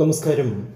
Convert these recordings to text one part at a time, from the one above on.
നമസ്കാരം.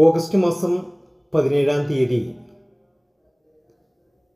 ഓഗസ്റ്റ് മാസം പതിനേഴാം തീയതി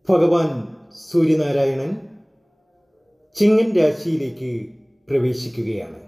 ഭഗവാൻ സൂര്യനാരായണൻ ചിങ്ങൻ രാശിയിലേക്ക് പ്രവേശിക്കുകയാണ്.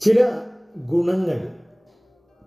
ചില ഗുണങ്ങൾ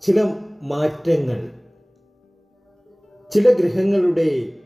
ചില മാറ്റങ്ങൾ ചില ഗ്രഹങ്ങളുടെ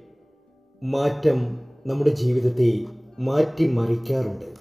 മാറ്റം നമ്മുടെ ജീവിതത്തെ മാറ്റിമറിക്കാറുണ്ട്.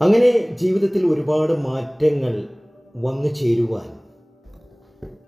അങ്ങനെ ജീവിതത്തിൽ ഒരുപാട് മാറ്റങ്ങൾ വന്നു ചേരുവാൻ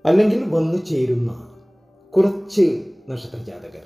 അല്ലെങ്കിൽ വന്നു ചേരുന്ന കുറച്ച് നക്ഷത്ര ജാതകർ.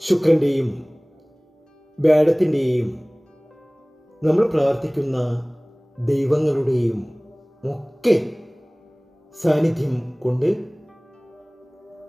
ശുക്രന്റെയും വേടത്തിന്റെയും നമ്മൾ പ്രാർത്ഥിക്കുന്ന ദൈവങ്ങളുടെയും ഒക്കെ സാന്നിധ്യം കൊണ്ട്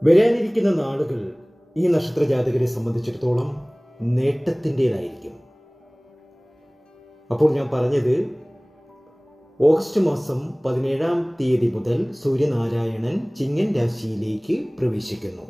വരാനിരിക്കുന്ന നാളുകൾ ഈ നക്ഷത്ര ജാതകരെ സംബന്ധിച്ചിടത്തോളം നേട്ടത്തിന്റെതായിരിക്കും. അപ്പോൾ ഞാൻ പറഞ്ഞത് ഓഗസ്റ്റ് മാസം പതിനേഴാം തീയതി മുതൽ സൂര്യനാരായണൻ ചിങ്ങൻ രാശിയിലേക്ക് പ്രവേശിക്കുന്നു.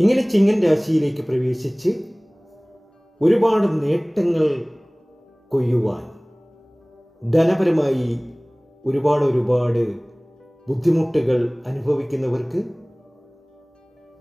ഇങ്ങനെ ചിങ്ങൻ രാശിയിലേക്ക് പ്രവേശിച്ച് ഒരുപാട് നേട്ടങ്ങൾ കൊയ്യുവാൻ ധനപരമായി ഒരുപാട് ഒരുപാട് ബുദ്ധിമുട്ടുകൾ അനുഭവിക്കുന്നവർക്ക്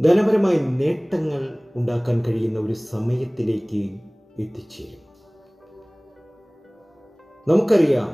ധനപരമായ നേട്ടങ്ങൾ ഉണ്ടാക്കാൻ കഴിയുന്ന ഒരു സമയത്തിലേക്ക് എത്തിച്ചേരും. നമുക്കറിയാം.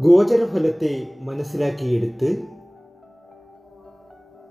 ഗോചരഫലത്തെ മനസ്സിലാക്കിയെടുത്ത്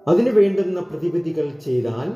അതിന് വേണ്ടുന്ന പ്രതിവിധികൾ ചെയ്താൽ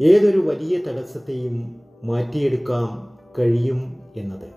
ഏതൊരു വലിയ തടസ്സത്തെയും മാറ്റിയെടുക്കാൻ കഴിയും എന്നത്.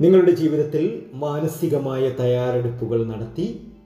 നിങ്ങളുടെ ജീവിതത്തിൽ മാനസികമായ തയ്യാറെടുപ്പുകൾ നടത്തി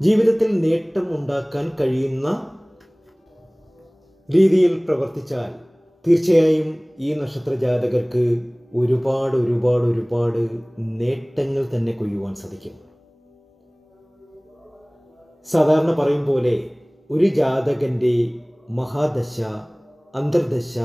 ജീവിതത്തിൽ നേട്ടം ഉണ്ടാക്കാൻ കഴിയുന്ന രീതിയിൽ പ്രവർത്തിച്ചാൽ തീർച്ചയായും ഈ നക്ഷത്ര ജാതകർക്ക് ഒരുപാട് ഒരുപാട് ഒരുപാട് നേട്ടങ്ങൾ തന്നെ കൊയ്യുവാൻ സാധിക്കും. സാധാരണ പറയും പോലെ ഒരു ജാതകന്റെ മഹാദശ അന്തർദശ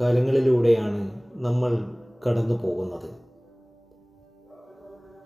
കാലങ്ങളിലൂടെയാണ് നമ്മൾ കടന്നു പോകുന്നത്.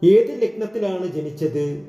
ഏത് ലഗ്നത്തിലാണ് ജനിച്ചത്?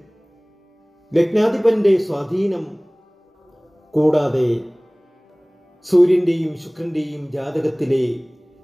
ലഗ്നാധിപന്റെ സ്വാധീനം കൂടാതെ സൂര്യന്റെയും ശുക്രന്റെയും ജാതകത്തിലെ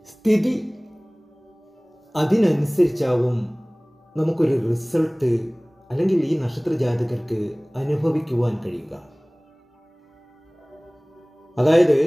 സ്ഥിതി അതിനനുസരിച്ചാവും നമുക്കൊരു റിസൾട്ട് അല്ലെങ്കിൽ ഈ നക്ഷത്ര ജാതകർക്ക് അനുഭവിക്കുവാൻ കഴിയുക. അതായത്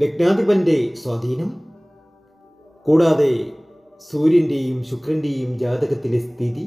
ലഗ്നാധിപന്റെ സ്വാധീനം കൂടാതെ സൂര്യന്റെയും ശുക്രന്റെയും ജാതകത്തിലെ സ്ഥിതി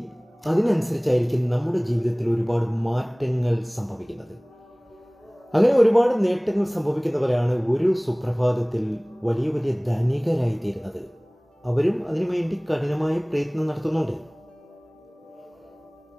അതിനനുസരിച്ചായിരിക്കും നമ്മുടെ ജീവിതത്തിൽ ഒരുപാട് മാറ്റങ്ങൾ സംഭവിക്കുന്നത്. അങ്ങനെ ഒരുപാട് നേട്ടങ്ങൾ സംഭവിക്കുന്നവരാണ് ഒരു സുപ്രഭാതത്തിൽ വലിയ വലിയ ധനികരായി തീരുന്നത് അവരും അതിനുവേണ്ടി കഠിനമായ പ്രയത്നം നടത്തുന്നുണ്ട്.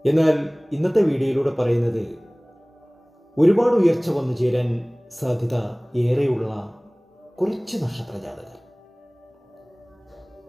എന്നാൽ ഇന്നത്തെ വീഡിയോയിലൂടെ പറയുന്നത് ഒരുപാട് ഉയർച്ച വന്നു ചേരാൻ സാധ്യത ഏറെയുള്ള കുറച്ച് നക്ഷത്ര ജാതകർ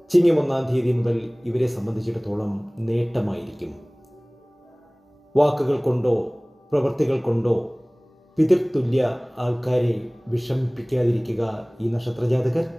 ചിങ്ങം ഒന്നാം തീയതി മുതൽ ഇവരെ സംബന്ധിച്ചിടത്തോളം നേട്ടമായിരിക്കും. വാക്കുകൾ കൊണ്ടോ പ്രവൃത്തികൾ കൊണ്ടോ പിതൃതുല്യ ആൾക്കാരെ വിഷമിപ്പിക്കാതിരിക്കുക ഈ നക്ഷത്രജാതകർ.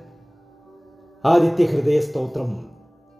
ആദിത്യ ഹൃദയ സ്തോത്രം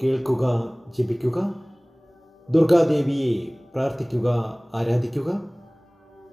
കേൾക്കുക ജപിക്കുക. ദുർഗാദേവിയെ പ്രാർത്ഥിക്കുക ആരാധിക്കുക.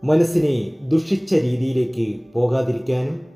മനസ്സിനെ ദുഷിച്ച രീതിയിലേക്ക് പോകാതിരിക്കാനും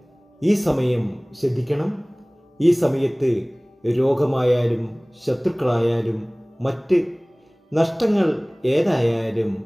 ഈ സമയം ശ്രദ്ധിക്കണം. ഈ സമയത്ത് രോഗമായാലും ശത്രുക്കളായാലും മറ്റ് നഷ്ടങ്ങൾ ഏതായാലും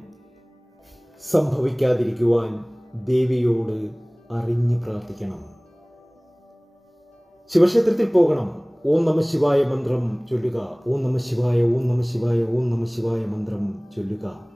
സംഭവിക്കാതിരിക്കുവാൻ ദേവിയോട് അറിഞ്ഞ് പ്രാർത്ഥിക്കണം. ശിവക്ഷേത്രത്തിൽ പോകണം. ഓം നമ ശിവായ മന്ത്രം ചൊല്ലുക. ഓം നമ ശിവായ ഓം നമ ശിവായ ഓം നമ ശിവായ മന്ത്രം ചൊല്ലുക.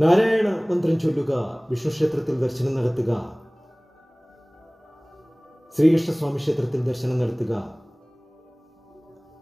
നാരായണ മന്ത്രം ചൊല്ലുക. വിഷ്ണുക്ഷേത്രത്തിൽ ദർശനം നടത്തുക. ശ്രീകൃഷ്ണസ്വാമി ക്ഷേത്രത്തിൽ ദർശനം നടത്തുക.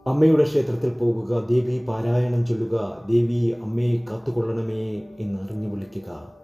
അമ്മയുടെ ക്ഷേത്രത്തിൽ പോകുക. ദേവി പാരായണം ചൊല്ലുക. ദേവി അമ്മയെ കാത്തുകൊള്ളണമേ എന്ന് അറിഞ്ഞു വിളിക്കുക.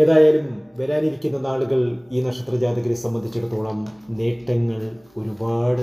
ഏതായാലും വരാനിരിക്കുന്ന നാളുകൾ ഈ നക്ഷത്ര ജാതകരെ സംബന്ധിച്ചിടത്തോളം നേട്ടങ്ങൾ ഒരുപാട്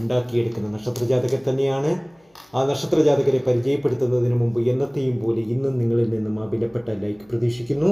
ഉണ്ടാക്കിയെടുക്കുന്ന നക്ഷത്ര ജാതകർ തന്നെയാണ്. ആ നക്ഷത്ര ജാതകരെ പരിചയപ്പെടുത്തുന്നതിന് മുമ്പ് എന്നത്തെയും പോലെ ഇന്നും നിങ്ങളിൽ നിന്നും ആ വിലപ്പെട്ട ലൈക്ക് പ്രതീക്ഷിക്കുന്നു.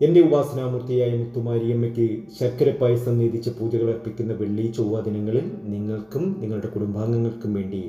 എന്റെ ഉപാസനാമൂർത്തിയായ മുത്തുമാരിയമ്മയ്ക്ക് ശർക്കര പായസം നീതിച്ച് പൂജകൾ അർപ്പിക്കുന്ന വെള്ളി ചൊവ്വ ദിനങ്ങളിൽ നിങ്ങൾക്കും നിങ്ങളുടെ കുടുംബാംഗങ്ങൾക്കും വേണ്ടി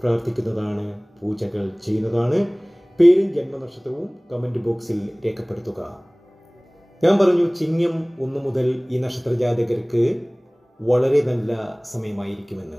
പ്രാർത്ഥിക്കുന്നതാണ് പൂജകൾ ചെയ്യുന്നതാണ്. പേരും ജന്മനക്ഷത്രവും കമന്റ് ബോക്സിൽ രേഖപ്പെടുത്തുക. ഞാൻ പറഞ്ഞു ചിങ്ങം ഒന്നു മുതൽ ഈ നക്ഷത്ര ജാതകർക്ക് വളരെ നല്ല സമയമായിരിക്കുമെന്ന്.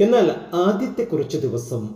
എന്നാൽ ആദ്യത്തെ കുറച്ച് ദിവസം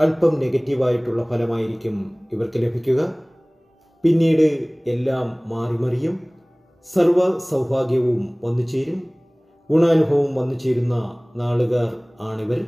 അല്പം നെഗറ്റീവായിട്ടുള്ള ഫലമായിരിക്കും ഇവർക്ക് ലഭിക്കുക. പിന്നീട് എല്ലാം മാറിമറിയും സർവ സൗഭാഗ്യവും വന്നു ചേരും. ഗുണാനുഭവം വന്നു ചേരുന്ന നാളുകാർ ആണിവർ.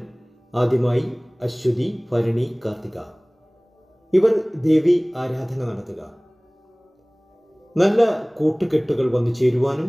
ആദ്യമായി അശ്വതി ഭരണി കാർത്തിക. ഇവർ ദേവി ആരാധന നടത്തുക. നല്ല കൂട്ടുകെട്ടുകൾ വന്നു ചേരുവാനും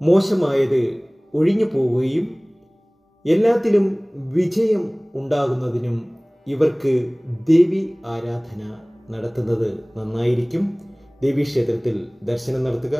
മോശമായത് ഒഴിഞ്ഞു പോവുകയും എല്ലാത്തിലും വിജയം ഉണ്ടാകുന്നതിനും ഇവർക്ക് ദേവി ആരാധന നടത്തുന്നത് നന്നായിരിക്കും. ദേവീക്ഷേത്രത്തിൽ ദർശനം നടത്തുക.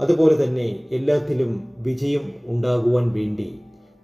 അതുപോലെ തന്നെ എല്ലാത്തിലും വിജയം ഉണ്ടാകുവാൻ വേണ്ടി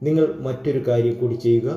നിങ്ങൾ മറ്റൊരു കാര്യം കൂടി ചെയ്യുക.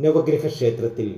നവഗ്രഹ ക്ഷേത്രത്തിൽ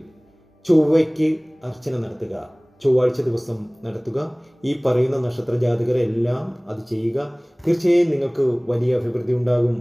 ചൊവ്വയ്ക്ക് അർച്ചന നടത്തുക. ചൊവ്വാഴ്ച ദിവസം നടത്തുക. ഈ പറയുന്ന നക്ഷത്ര ജാതകരെല്ലാം അത് ചെയ്യുക. തീർച്ചയായും നിങ്ങൾക്ക് വലിയ അഭിവൃദ്ധി ഉണ്ടാകും.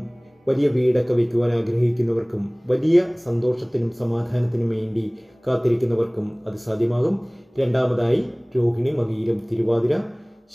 വലിയ വീടൊക്കെ വയ്ക്കുവാൻ ആഗ്രഹിക്കുന്നവർക്കും വലിയ സന്തോഷത്തിനും സമാധാനത്തിനും വേണ്ടി കാത്തിരിക്കുന്നവർക്കും അത് സാധ്യമാകും. രണ്ടാമതായി രോഹിണി മകീരം തിരുവാതിര.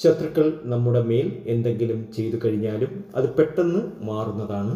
ശത്രുക്കൾ നമ്മുടെ മേൽ എന്തെങ്കിലും ചെയ്തു കഴിഞ്ഞാലും അത് പെട്ടെന്ന് മാറുന്നതാണ്.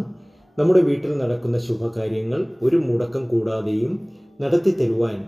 നമ്മുടെ വീട്ടിൽ നടക്കുന്ന ശുഭകാര്യങ്ങൾ ഒരു മുടക്കം കൂടാതെയും നടത്തി തരുവാൻ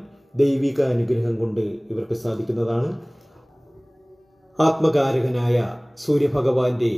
ദൈവിക അനുഗ്രഹം കൊണ്ട് ഇവർക്ക് സാധിക്കുന്നതാണ്. ആത്മകാരകനായ സൂര്യഭഗവാന്റെ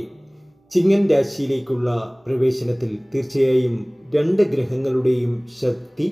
ചിങ്ങൻ രാശിയിലേക്കുള്ള പ്രവേശനത്തിൽ തീർച്ചയായും രണ്ട് ഗ്രഹങ്ങളുടെയും ശക്തി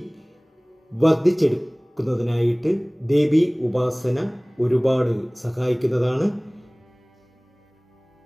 വർദ്ധിച്ചെടുക്കുന്നതിനായിട്ട് ദേവി ഉപാസന ഒരുപാട് സഹായിക്കുന്നതാണ്.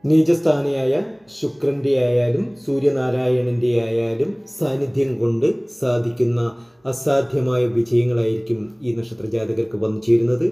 നീചസ്ഥാനിയായ ശുക്രന്റെ ആയാലും സൂര്യനാരായണന്റെ ആയാലും സാന്നിധ്യം കൊണ്ട് സാധിക്കുന്ന അസാധ്യമായ വിജയങ്ങളായിരിക്കും ഈ നക്ഷത്ര ജാതകർക്ക് വന്നു ചേരുന്നത്.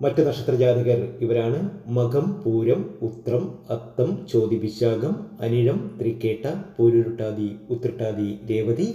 മറ്റ് നക്ഷത്ര ജാതകർ ഇവരാണ്. മകം പൂരം ഉത്രം അത്തം ചോതി വിശാഖം അനിഴം ത്രിക്കേട്ട പൂരുരുട്ടാതി ഉത്രട്ടാതി രേവതി.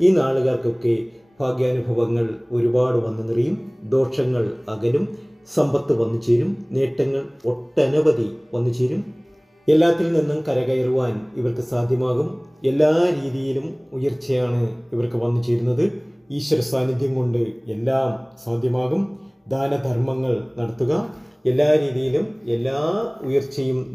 ഈ നാളുകാർക്കൊക്കെ ഭാഗ്യാനുഭവങ്ങൾ ഒരുപാട് വന്നു നിറയും. ദോഷങ്ങൾ അകലും. സമ്പത്ത് വന്നു ചേരും. നേട്ടങ്ങൾ ഒട്ടനവധി വന്നു ചേരും. എല്ലാത്തിൽ നിന്നും കരകയറുവാൻ ഇവർക്ക് സാധ്യമാകും. എല്ലാ രീതിയിലും ഉയർച്ചയാണ് ഇവർക്ക് വന്നു ചേരുന്നത്. ഈശ്വര സാന്നിധ്യം കൊണ്ട് എല്ലാം സാധ്യമാകും. ദാനധർമ്മങ്ങൾ നടത്തുക. എല്ലാ രീതിയിലും എല്ലാ ഉയർച്ചയും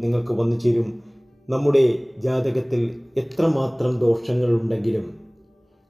നിങ്ങൾക്ക് വന്നു ചേരും. നമ്മുടെ ജാതകത്തിൽ എത്രമാത്രം ദോഷങ്ങൾ ഉണ്ടെങ്കിലും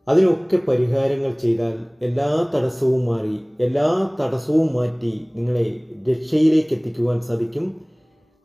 അതിനൊക്കെ പരിഹാരങ്ങൾ ചെയ്താൽ എല്ലാ തടസ്സവും മാറി എല്ലാ തടസ്സവും മാറ്റി നിങ്ങളെ രക്ഷയിലേക്ക് എത്തിക്കുവാൻ സാധിക്കും.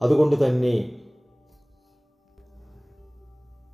അതുകൊണ്ട് തന്നെ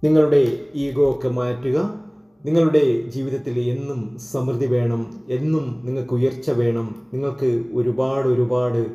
നിങ്ങളുടെ ഈഗോ ഒക്കെ മാറ്റുക. നിങ്ങളുടെ ജീവിതത്തിൽ എന്നും സമൃദ്ധി വേണം. എന്നും നിങ്ങൾക്ക് ഉയർച്ച വേണം. നിങ്ങൾക്ക് ഒരുപാട് ഒരുപാട്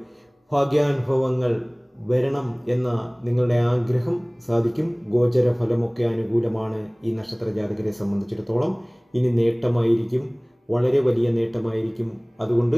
ഭാഗ്യാനുഭവങ്ങൾ വരണം എന്ന നിങ്ങളുടെ ആഗ്രഹം സാധിക്കും. ഗോചര ഫലമൊക്കെ അനുകൂലമാണ് ഈ നക്ഷത്ര ജാതകരെ സംബന്ധിച്ചിടത്തോളം. ഇനി നേട്ടമായിരിക്കും. വളരെ വലിയ നേട്ടമായിരിക്കും. അതുകൊണ്ട്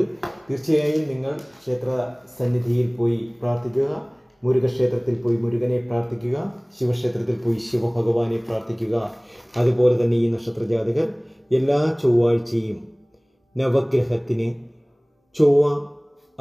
തീർച്ചയായും നിങ്ങൾ ക്ഷേത്ര സന്നിധിയിൽ പോയി പ്രാർത്ഥിക്കുക. മുരുകക്ഷേത്രത്തിൽ പോയി മുരുകനെ പ്രാർത്ഥിക്കുക ശിവക്ഷേത്രത്തിൽ പോയി ശിവഭഗവാനെ പ്രാർത്ഥിക്കുക. അതുപോലെ തന്നെ ഈ നക്ഷത്രജാതകർ എല്ലാ ചൊവ്വാഴ്ചയും നവഗ്രഹത്തിന് ചൊവ്വ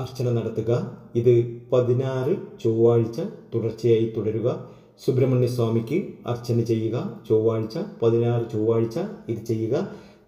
അർച്ചന നടത്തുക. ഇത് പതിനാറ് ചൊവ്വാഴ്ച തുടർച്ചയായി തുടരുക. സുബ്രഹ്മണ്യ സ്വാമിക്ക് അർച്ചന ചെയ്യുക. ചൊവ്വാഴ്ച പതിനാറ് ചൊവ്വാഴ്ച ഇത് ചെയ്യുക.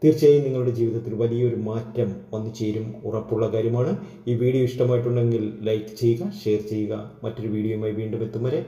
തീർച്ചയായും നിങ്ങളുടെ ജീവിതത്തിൽ വലിയൊരു മാറ്റം വന്നു ചേരും ഉറപ്പുള്ള കാര്യമാണ്. ഈ വീഡിയോ ഇഷ്ടമായിട്ടുണ്ടെങ്കിൽ ലൈക്ക് ചെയ്യുക ഷെയർ ചെയ്യുക. മറ്റൊരു വീഡിയോയുമായി വീണ്ടും എത്തും വരെ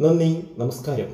നന്ദി നമസ്കാരം.